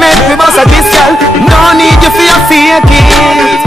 Make me boss a this girl, no need you for your fake it.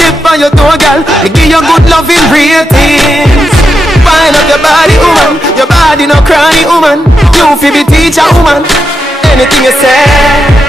Tip on your toe, girl, give you good loving ratings. Find up your body, woman, your body no cranny, woman. You fi be teacher, woman. Anything you say.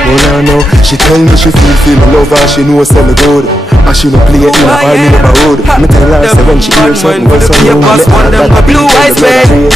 Well, I know she tell me she feel feel me love her, she know say me good. And she no play it in me never would. Me tell her say when she hear something, go some room, me one them a blue eyes red.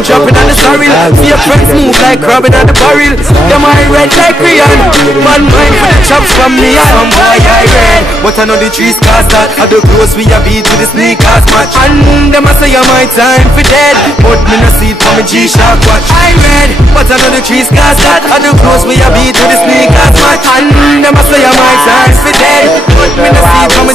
Yeah, why is the one dropping on the sorrel? See your friends move like crabbing on the barrel. Them eye red like crayon. Man mind for the chops from me, I'm boy I red. But I know the trees cast that. How the close we a beat to the sneakers match. And them a say I'm my time for dead. But me no see it for me G-Shock watch. I red, but I know the trees cast that. How the close we a beat to the sneakers match. And them a say I'm my time for dead. But me no see it for me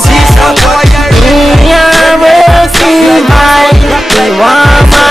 G-Shock watch. You're working my, you want my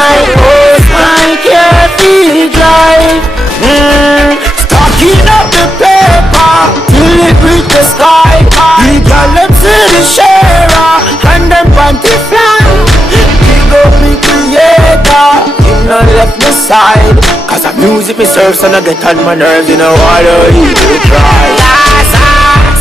the me serves and I get on my nerves, you know what I need to try.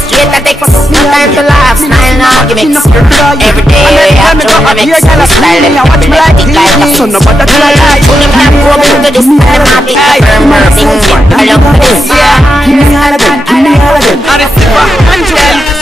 Straight I take no time to laugh, smile now, gimmicks Every day I have to remix my style and watch me like it like a son of a Only time go up into this time I be a firm thing I love this Give me all of them, give me all of them. And it's super Angel. Only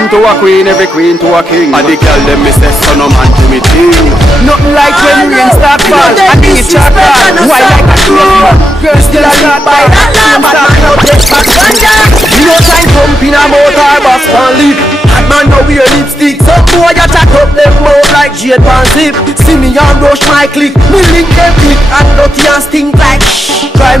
to a queen, every queen to a king. And the girl them me say son of man to me ting. Nothing like when rain start fall. I need chocolate. Why like a crazy Girls still a shot by that lamb. Start out take back ganja. You know time pump in a motor bus and leap. Man now wear lipstick. Some boy a chat up them mouth like jade pan zip. See me and rush my click. Me link them quick and dirty and stink like shh. Try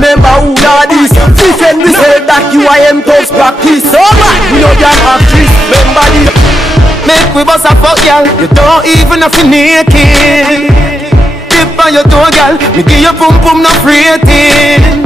remember who are this. Pretend we say that you I am toast practice. Oh, so bad we know damn actress. Remember this. Make we bust a fuck, girl. You don't even have to naked. Dip on your toe, girl. Me give you pum pum no ratings.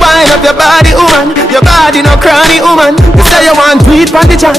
Wind up your body, woman. Your body no cranny, woman. You say you want tweet on the chat.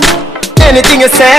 Anything you say.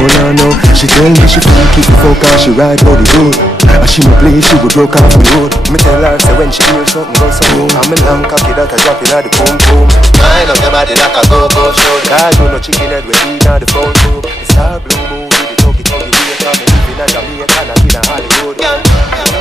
Well, I know she tell me she feel keep the fuck and she ride for the good. And she no play, she would broke off the road. Me tell her say when she hear something go so boom. I'm a long cocky that I drop in at the boom boom. Mind up your body like a go go show. God, you no chicken head we eat at the phone too. The star blue movie, the tuggy tuggy here. Come and living at Jamaica, not in a Hollywood. Girl,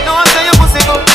no one say your pussy good.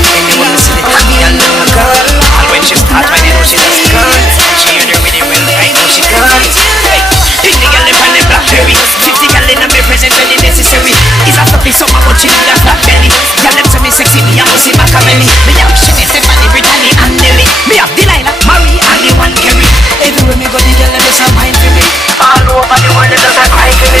me so a butchie, me a flat belly. Y'all them say me sexy, me a pussy like a belly. Me have Shani, Stephanie, Brittany and Nelly. Me have Delilah, Marie and the one Kerry. Everywhere me go, the girl they just a wine for me. All over the world, they just a cry for me.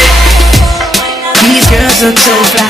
These girls look so fly.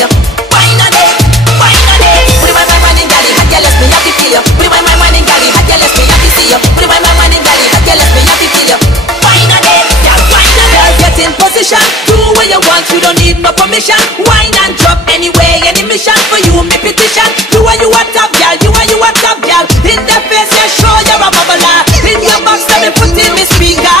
You don't need no permission. Wine and drop anyway, any mission for you, me petition. You are you a top girl, you are you a top girl. In the face, yeah, show you're a bubbler. In your box, let me put in me speaker,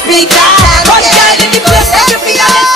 speaker. But girl, in the place, let me feel it.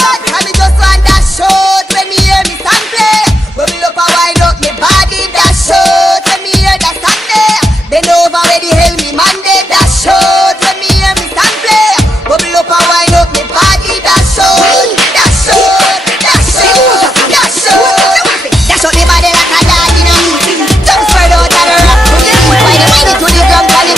Bend over where the hell me Monday. That shot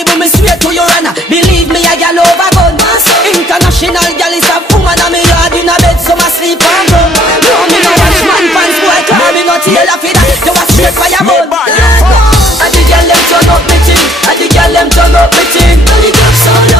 Bible, me swear to your honor. Believe me, I gal over gun. International gal is a woman and me yard in a bed, so my sleep and go. No, me no watch man fans, boy, call me no tail of it. You a straight fire. And the gal them turn up me and the gal them turn up me thing. And the gal so low,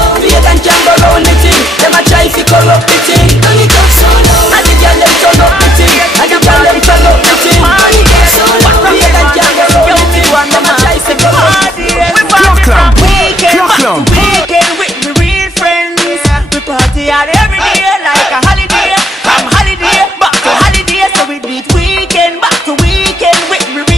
like a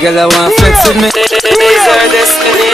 girl I want flex with me. Says our destiny,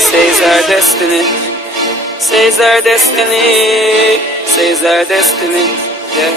says our destiny, says our destiny, says our destiny, yeah.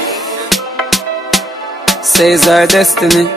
Says our destiny,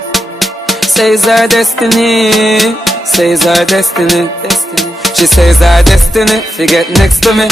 says our destiny, says our destiny, destiny. She says our destiny, she get next to me.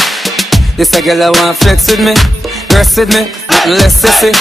This a girl I want flex with me, rest with me, nothing less sissy.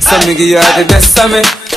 So me give her the best of me.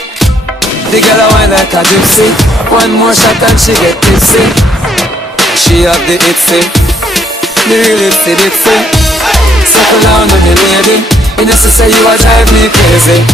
The girl I wine like a gypsy One more shot and she get tipsy. She have the itsy. The real itsy bitsy. Circle down on the lady You know say you a drive me crazy.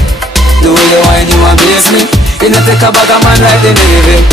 The way you wine you amaze me. You know take a bag of man like the Navy.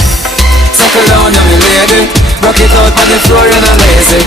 Circle down on the lady Rock it out on the floor you know lazy.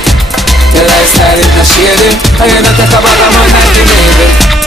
Your lifestyle is not shady. And you know take a bag of man like the Navy